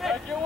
Get one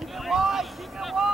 Keep it wide, keep it wide.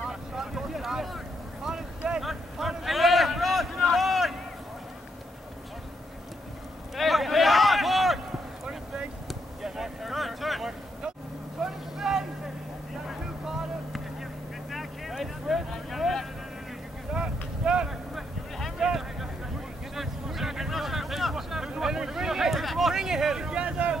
him. Together.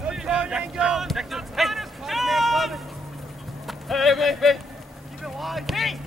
No turning, go. Hey, hey, hey, hey. Keep it wide. Hey,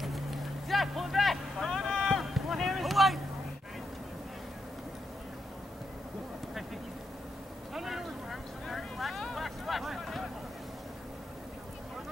Zach, pull it back. Connor. Come on, Hammond. Away.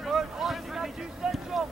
Good, Austin, that's you central.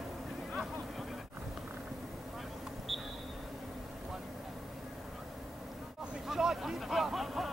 Shot, keep up.